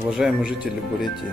Уважаемые жители Бурятии,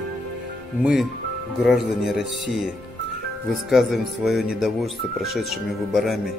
мы, граждане России, высказываем свое недовольство прошедшими выборами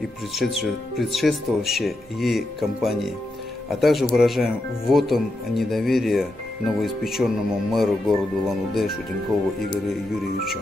и предшествовавшей ей кампанией, а также выражаем вотом недоверия новоиспеченному мэру города Улан-Удэ Шутенкову Игорю Юрьевичу.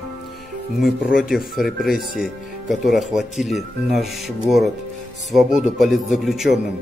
Мы против репрессий, которые охватили наш город, свободу политзаключенным.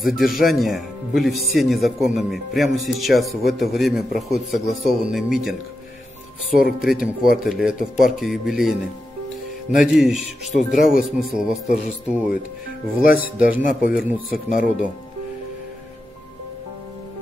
Задержания были все незаконными. Прямо сейчас, в это время, проходит согласованный митинг в 43-м квартале, это в парке Юбилейный. Надеюсь, что здравый смысл восторжествует. Власть должна повернуться к народу.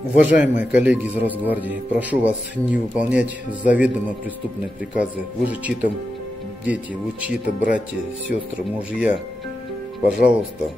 Уважаемые коллеги из Росгвардии, прошу вас не выполнять заведомо преступные приказы. Вы же чьи-то дети, вы чьи-то братья, сестры, мужья. Пожалуйста,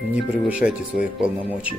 не превышайте своих полномочий.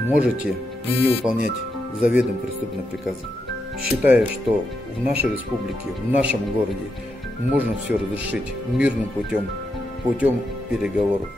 Можете не выполнять заведомо преступные приказы. Считаю, что в нашей республике, в нашем городе можно все разрешить мирным путем, путем переговоров.